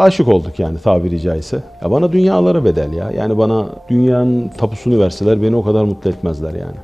aşık olduk yani tabiri caizse. Ya bana dünyalara bedel ya. Yani bana dünyanın tapusunu verseler beni o kadar mutlu etmezler yani.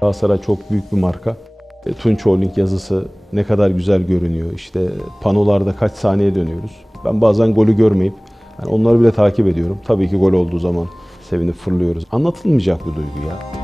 Galatasaray çok büyük bir marka. E, Tunç Holding yazısı ne kadar güzel görünüyor. İşte panolarda kaç saniye dönüyoruz. Ben bazen golü görmeyip yani onları bile takip ediyorum. Tabii ki gol olduğu zaman sevinip fırlıyoruz. Anlatılmayacak bir duygu ya.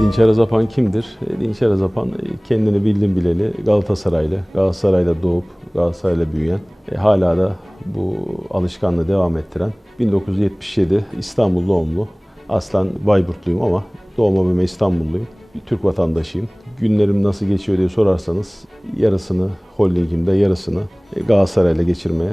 Dinçer Azapan kimdir? E, Dinçer Azapan e, kendini bildim bileli Galatasaraylı, Galatasaray'la doğup Galatasaray'la büyüyen, e, hala da bu alışkanlığı devam ettiren 1977 İstanbul doğumlu. Aslen Bayburtluyum ama doğma büyüme İstanbulluyum. Bir Türk vatandaşıyım. Günlerim nasıl geçiyor diye sorarsanız yarısını holdingimde, yarısını e, Galatasaray'la geçirmeye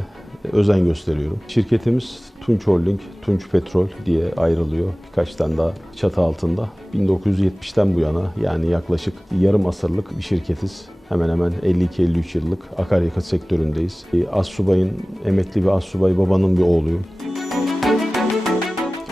özen gösteriyorum. Şirketimiz Tunç Holding, Tunç Petrol diye ayrılıyor. Birkaç tane daha çatı altında. 1970'ten bu yana yani yaklaşık yarım asırlık bir şirketiz. Hemen hemen 52-53 yıllık akaryakıt sektöründeyiz. E, Assubay'ın, emekli bir assubay babanın bir oğluyum.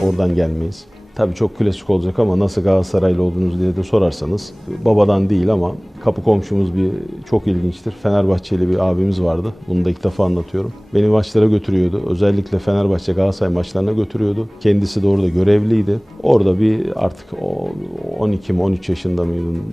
Oradan gelmeyiz. Tabii çok klasik olacak ama nasıl Galatasaraylı oldunuz diye de sorarsanız babadan değil ama kapı komşumuz bir çok ilginçtir. Fenerbahçeli bir abimiz vardı. Bunu da ilk defa anlatıyorum. Beni maçlara götürüyordu. Özellikle Fenerbahçe Galatasaray maçlarına götürüyordu. Kendisi de orada görevliydi. Orada bir artık o 12 mi 13 yaşında mıydım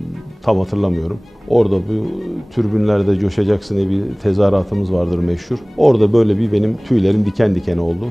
tam hatırlamıyorum. Orada bu türbünlerde coşacaksın diye bir tezahüratımız vardır meşhur. Orada böyle bir benim tüylerim diken diken oldu.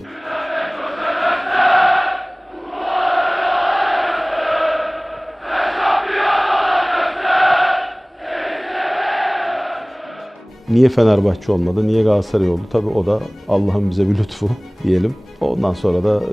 Niye Fenerbahçe olmadı, niye Galatasaray oldu? Tabii o da Allah'ın bize bir lütfu diyelim. Ondan sonra da e,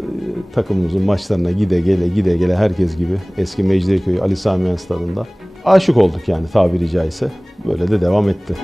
takımımızın maçlarına gide gele gide gele herkes gibi eski Mecidiyeköy Ali Sami stadında aşık olduk yani tabiri caizse. Böyle de devam etti.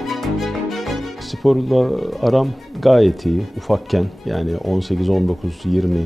Sporla aram gayet iyi. Ufakken yani 18, 19, 20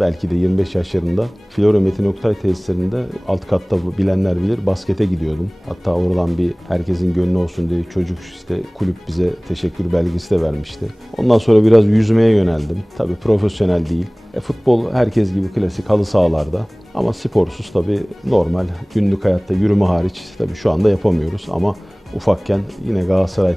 belki de 25 yaşlarında Flora Metin Oktay tesislerinde alt katta bilenler bilir baskete gidiyordum. Hatta oradan bir herkesin gönlü olsun diye çocuk işte kulüp bize teşekkür belgesi de vermişti. Ondan sonra biraz yüzmeye yöneldim. Tabii profesyonel değil. E, futbol herkes gibi klasik halı sahalarda. Ama sporsuz tabii normal günlük hayatta yürüme hariç tabii şu anda yapamıyoruz ama ufakken yine Galatasaray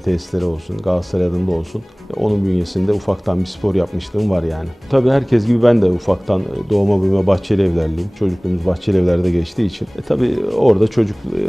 tesisleri olsun, Galatasaray adında olsun. e, Onun bünyesinde ufaktan bir spor yapmışlığım var yani. Tabii herkes gibi ben de ufaktan e, doğma büyüme Bahçeli evlerliyim. Çocukluğumuz Bahçeli evlerde geçtiği için. E tabii orada çocuk e,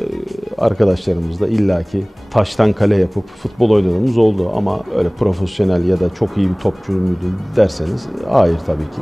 arkadaşlarımızla illaki taştan kale yapıp futbol oynadığımız oldu. Ama öyle profesyonel ya da çok iyi bir topçu muydu derseniz hayır tabii ki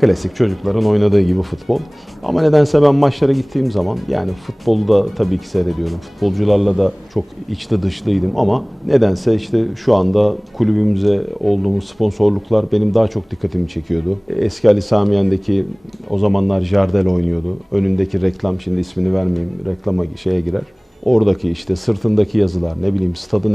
klasik çocukların oynadığı gibi futbol. Ama nedense ben maçlara gittiğim zaman yani futbolu da tabii ki seyrediyorum. Futbolcularla da çok içli dışlıydım ama nedense işte şu anda kulübümüze olduğumuz sponsorluklar benim daha çok dikkatimi çekiyordu. Eski Ali Samiyen'deki o zamanlar Jardel oynuyordu. Önündeki reklam şimdi ismini vermeyeyim reklama şeye girer. Oradaki işte sırtındaki yazılar, ne bileyim stadın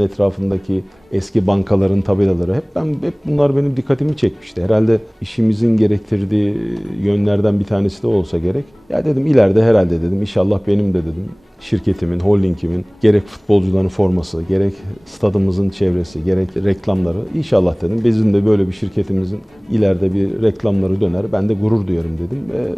etrafındaki eski bankaların tabelaları hep ben hep bunlar benim dikkatimi çekmişti. Herhalde işimizin gerektirdiği yönlerden bir tanesi de olsa gerek. Ya dedim ileride herhalde dedim inşallah benim de dedim şirketimin, holdingimin gerek futbolcuların forması, gerek stadımızın çevresi, gerek reklamları inşallah dedim. Bizim de böyle bir şirketimizin ileride bir reklamları döner. Ben de gurur duyarım dedim ve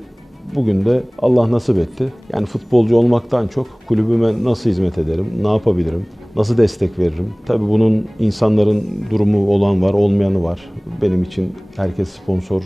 Bugün de Allah nasip etti. Yani futbolcu olmaktan çok kulübüme nasıl hizmet ederim, ne yapabilirim, nasıl destek veririm. Tabii bunun insanların durumu olan var, olmayanı var. Benim için herkes sponsor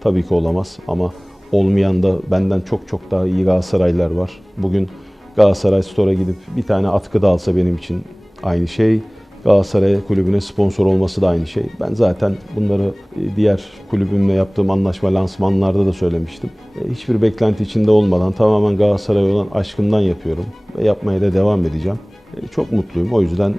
tabii ki olamaz ama olmayan da benden çok çok daha iyi Galatasaraylılar var. Bugün Galatasaray Store'a gidip bir tane atkı da alsa benim için aynı şey. Galatasaray kulübüne sponsor olması da aynı şey. Ben zaten bunları e, diğer kulübümle yaptığım anlaşma lansmanlarda da söylemiştim. E, Hiçbir beklenti içinde olmadan tamamen Galatasaray olan aşkımdan yapıyorum ve yapmaya da devam edeceğim. E, Çok mutluyum. O yüzden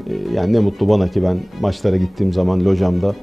yani ne mutlu bana ki ben maçlara gittiğim zaman locamda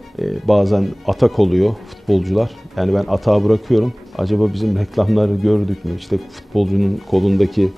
bazen atak oluyor futbolcular. Yani ben atağı bırakıyorum. Acaba bizim reklamları gördük mü? İşte futbolcunun kolundaki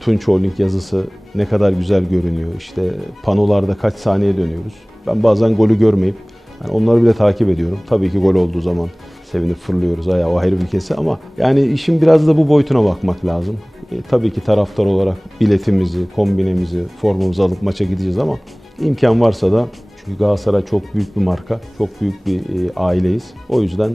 Tunç Holding yazısı ne kadar güzel görünüyor. İşte panolarda kaç saniye dönüyoruz. Ben bazen golü görmeyip yani onları bile takip ediyorum. Tabii ki gol olduğu zaman sevinip fırlıyoruz ayağa o ayrı bir kese ama yani işin biraz da bu boyutuna bakmak lazım. E, tabii ki taraftar olarak biletimizi, kombinemizi, formumuzu alıp maça gideceğiz ama imkan varsa da çünkü Galatasaray çok büyük bir marka, çok büyük bir e, aileyiz. O yüzden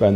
ben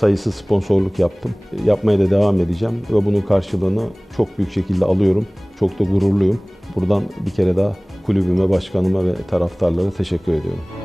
sayısız sponsorluk yaptım. Yapmaya da devam edeceğim ve bunun karşılığını çok büyük şekilde alıyorum. Çok da gururluyum. Buradan bir kere daha kulübüme, başkanıma ve taraftarlara teşekkür ediyorum.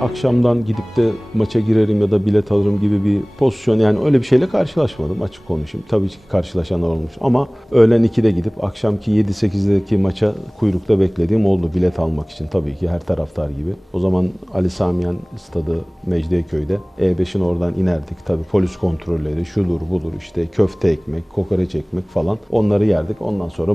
Akşamdan gidip de maça girerim ya da bilet alırım gibi bir pozisyon yani öyle bir şeyle karşılaşmadım açık konuşayım. Tabii ki karşılaşanlar olmuş ama öğlen 2'de gidip akşamki 7-8'deki maça kuyrukta beklediğim oldu bilet almak için tabii ki her taraftar gibi. O zaman Ali Samiyen stadı Mecidiyeköy'de E5'in oradan inerdik. Tabii polis kontrolleri şudur budur işte köfte ekmek, kokoreç ekmek falan onları yerdik. Ondan sonra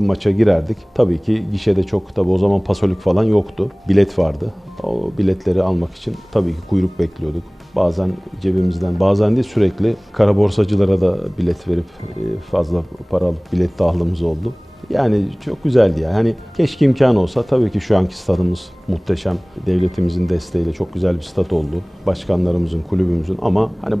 maça girerdik. Tabii ki gişede çok tabii o zaman pasolik falan yoktu. Bilet vardı. O biletleri almak için tabii ki kuyruk bekliyorduk. Bazen cebimizden, bazen de sürekli kara borsacılara da bilet verip e, fazla para alıp bilet dağılımız oldu. Yani çok güzeldi ya. Hani keşke imkan olsa tabii ki şu anki stadımız muhteşem. Devletimizin desteğiyle çok güzel bir stat oldu. Başkanlarımızın, kulübümüzün ama hani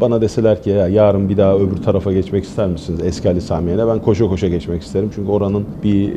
bana deseler ki ya yarın bir daha öbür tarafa geçmek ister misiniz eski Ali Samiye'ne? Ben koşa koşa geçmek isterim. Çünkü oranın bir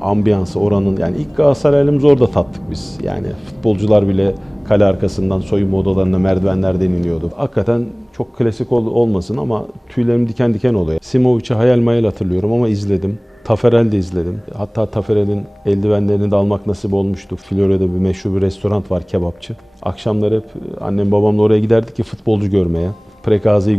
ambiyansı, oranın yani ilk Galatasaraylımızı orada tattık biz. Yani futbolcular bile kale arkasından soyunma odalarına merdivenlerden iniyordu. Hakikaten çok klasik ol- olmasın ama tüylerim diken diken oluyor. Simovic'i hayal mayal hatırlıyorum ama izledim. Taferel de izledim. Hatta Taferel'in eldivenlerini de almak nasip olmuştu. Florya'da bir meşhur bir restoran var kebapçı. Akşamları hep annem babamla oraya giderdik ki futbolcu görmeye. Prekazi'yi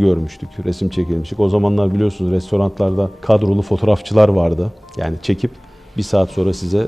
görmüştük, resim çekilmiştik. O zamanlar biliyorsunuz restoranlarda kadrolu fotoğrafçılar vardı. Yani çekip bir saat sonra size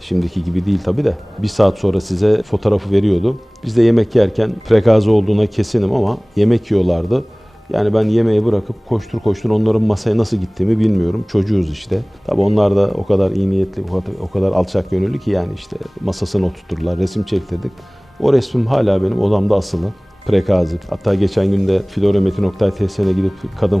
Şimdiki gibi değil tabii de. Bir saat sonra size fotoğrafı veriyordu. Biz de yemek yerken prekazi olduğuna kesinim ama yemek yiyorlardı. Yani ben yemeği bırakıp koştur koştur onların masaya nasıl gittiğimi bilmiyorum. Çocuğuz işte. Tabii onlar da o kadar iyi niyetli, o kadar, alçak gönüllü ki yani işte masasına oturtturdular, resim çektirdik. O resmim hala benim odamda asılı. Prekazi. Hatta geçen gün de Flora Metin Oktay tesisine gidip kadın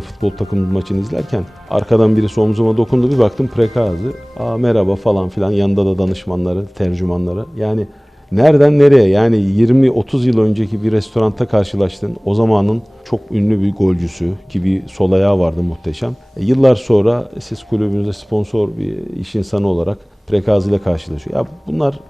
futbol takımı maçını izlerken arkadan birisi omzuma dokundu bir baktım Prekazi. Aa merhaba falan filan yanında da danışmanları, tercümanları. Yani nereden nereye yani 20-30 yıl önceki bir restoranda karşılaştın. O zamanın çok ünlü bir golcüsü ki bir sol ayağı vardı muhteşem. E, yıllar sonra siz kulübünüzde sponsor bir iş insanı olarak Prekazi ile karşılaşıyor. Ya bunlar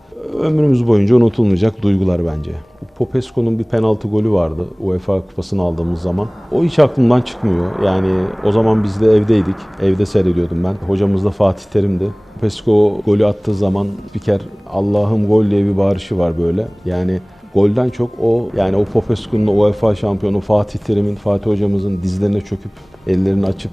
ömrümüz boyunca unutulmayacak duygular bence. Popescu'nun bir penaltı golü vardı UEFA kupasını aldığımız zaman. O hiç aklımdan çıkmıyor. Yani o zaman biz de evdeydik. Evde seyrediyordum ben. Hocamız da Fatih Terim'di. Popescu o golü attığı zaman spiker Allah'ım gol diye bir bağırışı var böyle. Yani golden çok o yani o Popescu'nun UEFA şampiyonu Fatih Terim'in Fatih hocamızın dizlerine çöküp ellerini açıp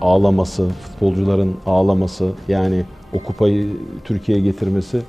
ağlaması, futbolcuların ağlaması yani o kupayı Türkiye'ye getirmesi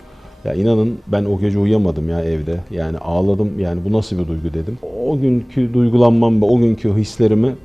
ya inanın ben o gece uyuyamadım ya evde. Yani ağladım. Yani bu nasıl bir duygu dedim. O günkü duygulanmam o günkü hislerimi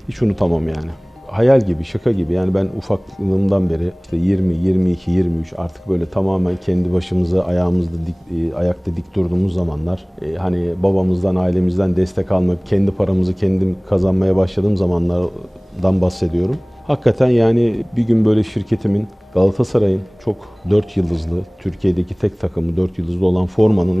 hiç unutamam yani. Hayal gibi, şaka gibi. Yani ben ufaklığımdan beri işte 20, 22, 23 artık böyle tamamen kendi başımıza ayağımızda dik, e, ayakta dik durduğumuz zamanlar. e, hani babamızdan, ailemizden destek almayıp kendi paramızı kendim kazanmaya başladığım zamanlardan bahsediyorum. Hakikaten yani bir gün böyle şirketimin Galatasaray'ın çok 4 yıldızlı, Türkiye'deki tek takımı 4 yıldızlı olan formanın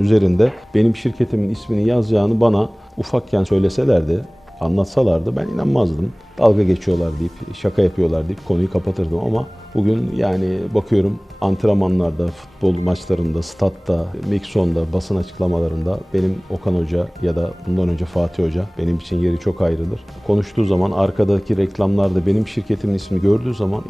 üzerinde benim şirketimin ismini yazacağını bana ufakken söyleselerdi, anlatsalardı ben inanmazdım. Dalga geçiyorlar deyip, şaka yapıyorlar deyip konuyu kapatırdım ama bugün yani bakıyorum antrenmanlarda, futbol maçlarında, statta, miksonda, basın açıklamalarında benim Okan Hoca ya da bundan önce Fatih Hoca benim için yeri çok ayrıdır. Konuştuğu zaman arkadaki reklamlarda benim şirketimin ismi gördüğü zaman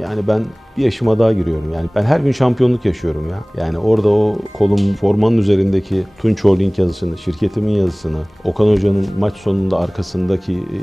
yani ben bir yaşıma daha giriyorum. Yani ben her gün şampiyonluk yaşıyorum ya. Yani orada o kolum formanın üzerindeki Tunç Holding yazısını, şirketimin yazısını, Okan Hoca'nın maç sonunda arkasındaki e,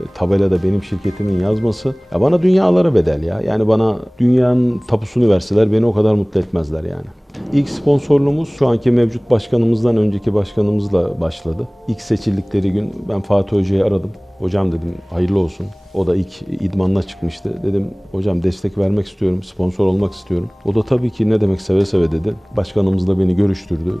tabelada benim şirketimin yazması ya bana dünyalara bedel ya. Yani bana dünyanın tapusunu verseler beni o kadar mutlu etmezler yani. İlk sponsorluğumuz şu anki mevcut başkanımızdan önceki başkanımızla başladı. İlk seçildikleri gün ben Fatih Hoca'yı aradım. Hocam dedim hayırlı olsun. O da ilk idmanına çıkmıştı. Dedim hocam destek vermek istiyorum, sponsor olmak istiyorum. O da tabii ki ne demek seve seve dedi. Başkanımız da beni görüştürdü.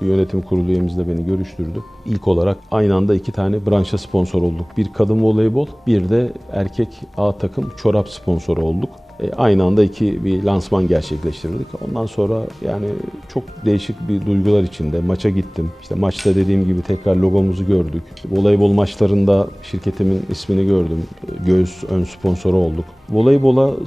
Yönetim kurulu üyemiz de beni görüştürdü. İlk olarak aynı anda iki tane branşa sponsor olduk. Bir kadın voleybol, bir de erkek A takım çorap sponsoru olduk. E, aynı anda iki bir lansman gerçekleştirdik. Ondan sonra yani çok değişik bir duygular içinde maça gittim. İşte maçta dediğim gibi tekrar logomuzu gördük. Voleybol maçlarında şirketimin ismini gördüm. Göğüs ön sponsoru olduk. Voleybola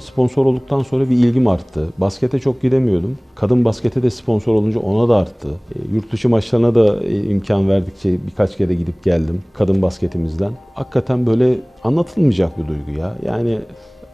sponsor olduktan sonra bir ilgim arttı. Baskete çok gidemiyordum. Kadın baskete de sponsor olunca ona da arttı. E, yurt dışı maçlarına da e, imkan verdikçe birkaç kere gidip geldim kadın basketimizden. Hakikaten böyle anlatılmayacak bir duygu ya. Yani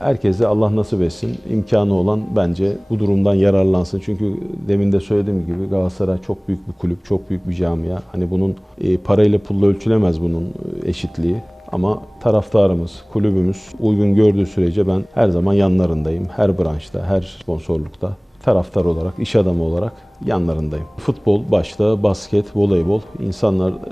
herkese Allah nasip etsin. İmkanı olan bence bu durumdan yararlansın. Çünkü demin de söylediğim gibi Galatasaray çok büyük bir kulüp, çok büyük bir camia. Hani bunun e, parayla pulla ölçülemez bunun e, eşitliği. Ama taraftarımız, kulübümüz uygun gördüğü sürece ben her zaman yanlarındayım. Her branşta, her sponsorlukta taraftar olarak, iş adamı olarak yanlarındayım. Futbol başta, basket, voleybol. İnsanlar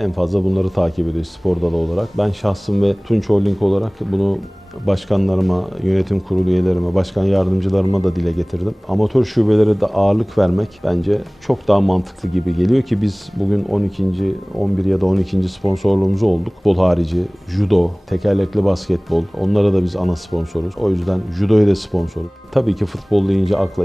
en fazla bunları takip ediyor spor dalı olarak. Ben şahsım ve Tunç Holding olarak bunu başkanlarıma, yönetim kurulu üyelerime, başkan yardımcılarıma da dile getirdim. Amatör şubelere de ağırlık vermek bence çok daha mantıklı gibi geliyor ki biz bugün 12. 11 ya da 12. sponsorluğumuz olduk. Futbol harici, judo, tekerlekli basketbol onlara da biz ana sponsoruz. O yüzden judoya da sponsoruz. Tabii ki futbol deyince akla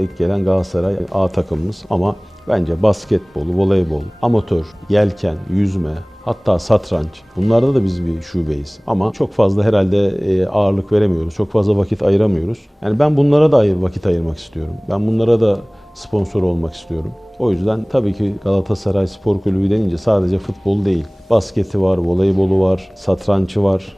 ilk gelen Galatasaray A takımımız ama bence basketbol, voleybol, amatör, yelken, yüzme, Hatta satranç. Bunlarda da biz bir şubeyiz. Ama çok fazla herhalde e, ağırlık veremiyoruz. Çok fazla vakit ayıramıyoruz. Yani ben bunlara da vakit ayırmak istiyorum. Ben bunlara da sponsor olmak istiyorum. O yüzden tabii ki Galatasaray Spor Kulübü denince sadece futbol değil. Basketi var, voleybolu var, satrançı var.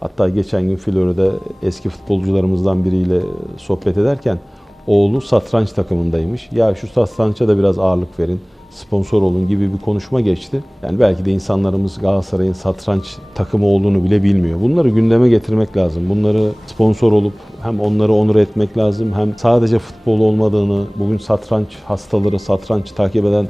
Hatta geçen gün Florya'da eski futbolcularımızdan biriyle sohbet ederken oğlu satranç takımındaymış. Ya şu satrança da biraz ağırlık verin sponsor olun gibi bir konuşma geçti. Yani belki de insanlarımız Galatasaray'ın satranç takımı olduğunu bile bilmiyor. Bunları gündeme getirmek lazım. Bunları sponsor olup hem onları onur etmek lazım hem sadece futbol olmadığını, bugün satranç hastaları, satranç takip eden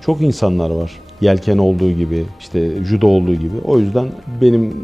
çok insanlar var. Yelken olduğu gibi, işte judo olduğu gibi. O yüzden benim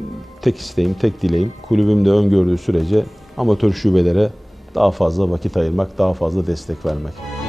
tek isteğim, tek dileğim kulübümde öngördüğü sürece amatör şubelere daha fazla vakit ayırmak, daha fazla destek vermek.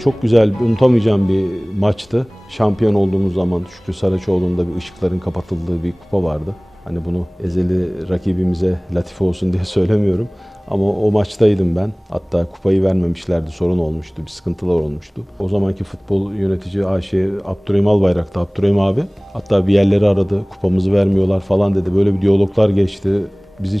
Çok güzel, unutamayacağım bir maçtı. Şampiyon olduğumuz zaman Şükrü Saraçoğlu'nda bir ışıkların kapatıldığı bir kupa vardı. Hani bunu ezeli rakibimize latife olsun diye söylemiyorum. Ama o maçtaydım ben. Hatta kupayı vermemişlerdi, sorun olmuştu, bir sıkıntılar olmuştu. O zamanki futbol yönetici Ayşe Abdurrahim Albayrak'tı, Abdurrahim abi. Hatta bir yerleri aradı, kupamızı vermiyorlar falan dedi. Böyle bir diyaloglar geçti. Bizi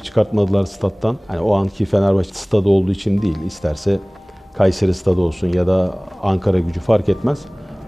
çıkartmadılar stat'tan. Hani o anki Fenerbahçe stadı olduğu için değil, isterse Kayseri stadı olsun ya da Ankara gücü fark etmez.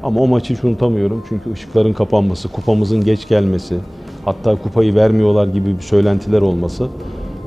Ama o maçı hiç unutamıyorum çünkü ışıkların kapanması, kupamızın geç gelmesi, hatta kupayı vermiyorlar gibi bir söylentiler olması.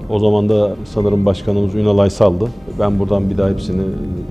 O zaman da sanırım başkanımız Ünal Aysal'dı. Ben buradan bir daha hepsini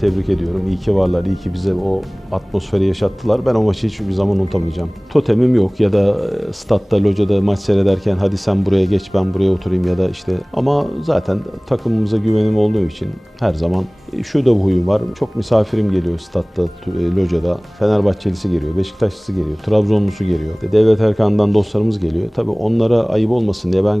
tebrik ediyorum. İyi ki varlar, iyi ki bize o atmosferi yaşattılar. Ben o maçı hiçbir zaman unutamayacağım. Totemim yok ya da e, statta, locada maç seyrederken hadi sen buraya geç ben buraya oturayım ya da işte ama zaten takımımıza güvenim olduğu için her zaman e, şu da bu huyum var. Çok misafirim geliyor statta, e, locada. Fenerbahçelisi geliyor, Beşiktaşlısı geliyor, Trabzonlusu geliyor. Devlet Erkan'dan dostlarımız geliyor. Tabii onlara ayıp olmasın diye ben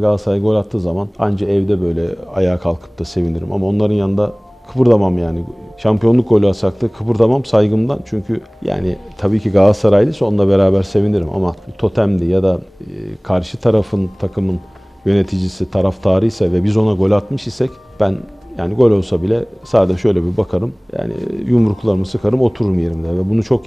Galatasaray gol attığı zaman anca evde böyle ayağa kalkıp da sevinirim. Ama onların yanında kıpırdamam yani. Şampiyonluk golü atsak da kıpırdamam saygımdan. Çünkü yani tabii ki Galatasaraylıysa onunla beraber sevinirim ama totemdi ya da e, karşı tarafın takımın yöneticisi taraftarıysa ve biz ona gol atmış isek ben yani gol olsa bile sadece şöyle bir bakarım. Yani yumruklarımı sıkarım otururum yerimde ve bunu çok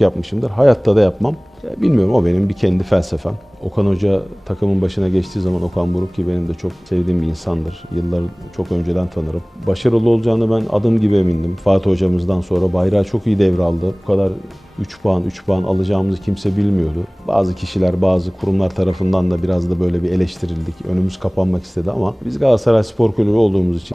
yapmışımdır. Hayatta da yapmam. Ya bilmiyorum o benim bir kendi felsefem. Okan Hoca takımın başına geçtiği zaman Okan Buruk ki benim de çok sevdiğim bir insandır. Yıllar çok önceden tanırım. Başarılı olacağını ben adım gibi emindim. Fatih hocamızdan sonra bayrağı çok iyi devraldı. Bu kadar 3 puan 3 puan alacağımızı kimse bilmiyordu. Bazı kişiler, bazı kurumlar tarafından da biraz da böyle bir eleştirildik. Önümüz kapanmak istedi ama biz Galatasaray Spor Kulübü olduğumuz için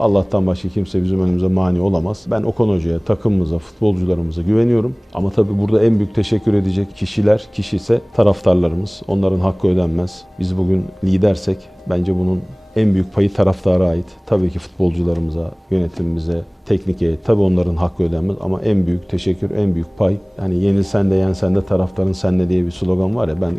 Allah'tan başka kimse bizim önümüze mani olamaz. Ben Okan Hoca'ya, takımımıza, futbolcularımıza güveniyorum. Ama tabii burada en büyük teşekkür edecek kişiler, kişi ise taraftarlarımız. Onların hakkı ödenmez. Biz bugün lidersek bence bunun en büyük payı taraftara ait. Tabii ki futbolcularımıza, yönetimimize, teknik heyet. Tabii onların hakkı ödenmez ama en büyük teşekkür, en büyük pay. Yani yenilsen de yensen de taraftarın senle diye bir slogan var ya ben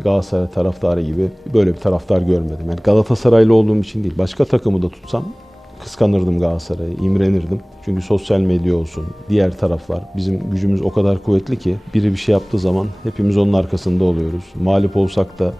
Galatasaray taraftarı gibi böyle bir taraftar görmedim. Yani Galatasaraylı olduğum için değil. Başka takımı da tutsam kıskanırdım Galatasaray'ı, imrenirdim. Çünkü sosyal medya olsun, diğer taraflar, bizim gücümüz o kadar kuvvetli ki biri bir şey yaptığı zaman hepimiz onun arkasında oluyoruz. Mağlup olsak da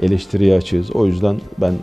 eleştiriye açığız. O yüzden ben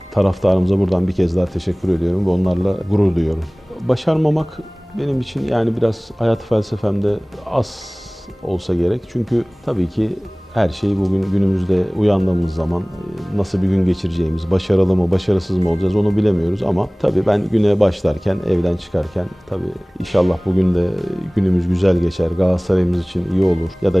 taraftarımıza buradan bir kez daha teşekkür ediyorum ve onlarla gurur duyuyorum. Başarmamak benim için yani biraz hayat felsefemde az olsa gerek. Çünkü tabii ki her şeyi bugün günümüzde uyandığımız zaman e, nasıl bir gün geçireceğimiz, başarılı mı, başarısız mı olacağız onu bilemiyoruz ama tabii ben güne başlarken, evden çıkarken tabii inşallah bugün de günümüz güzel geçer, Galatasaray'ımız için iyi olur ya da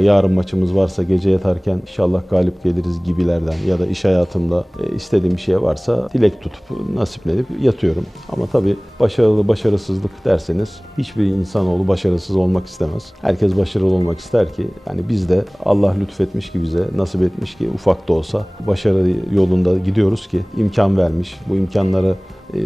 yarın maçımız varsa gece yatarken inşallah galip geliriz gibilerden ya da iş hayatımda e, istediğim bir şey varsa dilek tutup nasiplenip yatıyorum. Ama tabii başarılı, başarısızlık derseniz hiçbir insanoğlu başarısız olmak istemez. Herkes başarılı olmak ister ki yani biz de Allah lütfetmiş ki bize, nasip etmiş ki ufak da olsa başarı yolunda gidiyoruz ki imkan vermiş. Bu imkanları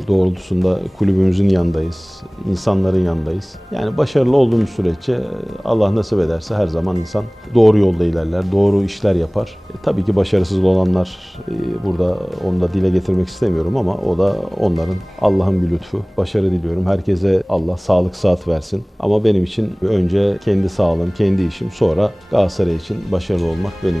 doğrultusunda kulübümüzün yanındayız, insanların yanındayız. Yani başarılı olduğumuz sürece e, Allah nasip ederse her zaman insan doğru yolda ilerler, doğru işler yapar. E, tabii ki başarısız olanlar e, burada onu da dile getirmek istemiyorum ama o da onların Allah'ın bir lütfu. Başarı diliyorum. Herkese Allah sağlık saat versin. Ama benim için önce kendi sağlığım, kendi işim sonra Galatasaray için başarılı olmak benim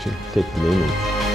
için tek dileğim olur.